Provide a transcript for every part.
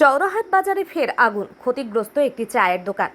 চৌরাহাট বাজারে ফের আগুন ক্ষতিগ্রস্ত একটি চায়ের দোকান।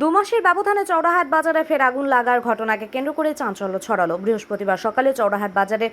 দু মাসের ব্যবধানে চৌরাহাট বাজারে ফের আগুন লাগার ঘটনাকে কেন্দ্র করে চাঞ্চল্য ছড়ালো। বৃহস্পতিবার সকালে চৌরাহাট বাজারে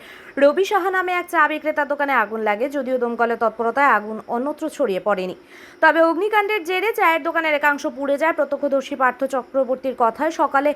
রবি সাহা নামে এক চা বিক্রেতার দোকানে আগুন লাগে, যদিও দমকলের তৎপরতায় আগুন অন্যত্র ছড়িয়ে পড়েনি। তবে অগ্নিকাণ্ডের জেরে চায়ের দোকানের একাংশ পুড়ে যায়। প্রত্যক্ষদর্শী পার্থ চক্রবর্তীর কথায় সকালে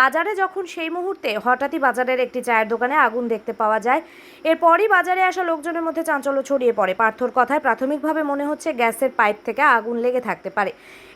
বাজারে যখন সেই মুহূর্তে হঠাৎই বাজারের একটি চায়ের দোকানে আগুন দেখতে পাওয়া যায়, এরপরই বাজারে আসা লোকজনের মধ্যে চাঞ্চল্য ছড়িয়ে পড়ে। পার্থর কথায় প্রাথমিকভাবে মনে হচ্ছে গ্যাসের পাইপ থেকে আগুন লেগে থাকতে পারে।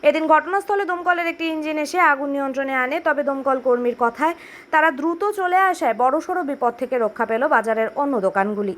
এদিন ঘটনাস্থলে দমকলের একটি ইঞ্জিন এসে আগুন নিয়ন্ত্রণে আনে, তবে দমকল কর্মীর কথায় তারা দ্রুত চলে আসায় বড়সড় বিপদ থেকে রক্ষা পেল বাজারের অন্য দোকানগুলি।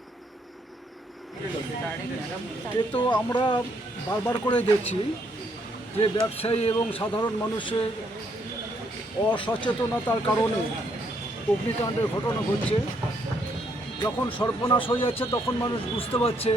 তো আমরা বারবার করে দেখছি যে ব্যবসায়ী এবং সাধারণ মানুষের অসচেতনতার কারণে অগ্নিকাণ্ডের ঘটনা ঘটছে। যখন সর্বনাশ হয়ে যাচ্ছে, তখন মানুষ বুঝতে পারছে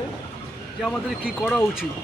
যে আমাদের কি করা উচিত।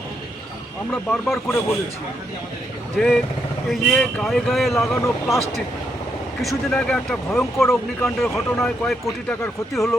আমরা বারবার করে বলেছি যে এই যে গায়ে গায়ে লাগানো প্লাস্টিক কিছুদিন আগে একটা ভয়ঙ্কর অগ্নিকাণ্ডের ঘটনায় কয়েক কোটি টাকার ক্ষতি হলো,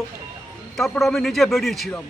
তারপর আমি নিজে বেরিয়েছিলাম।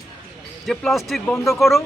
যে প্লাস্টিক বন্ধ করো,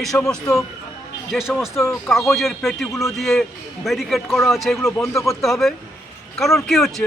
এই সমস্ত, যে সমস্ত কাগজের পেটিগুলো দিয়ে ব্যারিকেড করা আছে, এগুলো বন্ধ করতে হবে। কারণ কি হচ্ছে,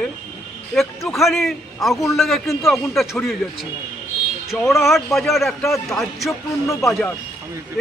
একটুখানি আগুন লেগে কিন্তু আগুনটা ছড়িয়ে যাচ্ছে। চৌরাহাট বাজার একটা দাহ্যপূর্ণ বাজার।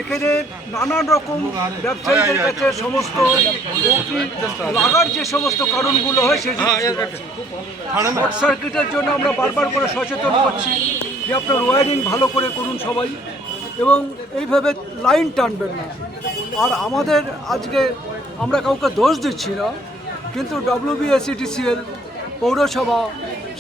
এখানে নানান রকম ব্যবসায়ীদের কাছে সমস্ত লাগার যে সমস্ত কারণগুলো হয় সেই শর্ট সার্কিটের জন্য আমরা বারবার করে সচেতন করছি যে আপনার ওয়ারিং ভালো করে করুন সবাই এবং এইভাবে লাইন টানবেন না। আর আমাদের আজকে আমরা কাউকে দোষ দিচ্ছি না কিন্তু ডব্লিউবিএসিডিসিএল পৌরসভা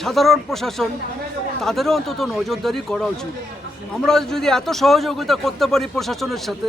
সাধারণ প্রশাসন তাদেরও অন্তত নজরদারি করা উচিত। আমরা যদি এত সহযোগিতা করতে পারি প্রশাসনের সাথে,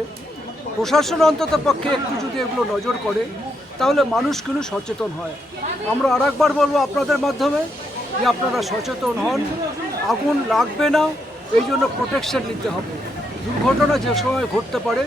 প্রশাসন অন্তত পক্ষে একটু যদি এগুলো নজর করে, তাহলে মানুষ কিন্তু সচেতন হয়। আমরা আর একবার বলব আপনাদের মাধ্যমে যে আপনারা সচেতন হন, আগুন লাগবে না, এই জন্য প্রোটেকশন নিতে হবে। দুর্ঘটনা যে সময় ঘটতে পারে,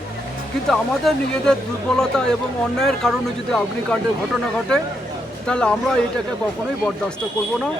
কিন্তু আমাদের নিজেদের দুর্বলতা এবং অন্যায়ের কারণে যদি অগ্নিকাণ্ডের ঘটনা ঘটে, তাহলে আমরা এটাকে কখনোই বরদাস্ত করব না।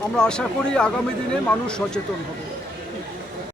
আমরা আশা করি আগামী দিনে মানুষ সচেতন হবে।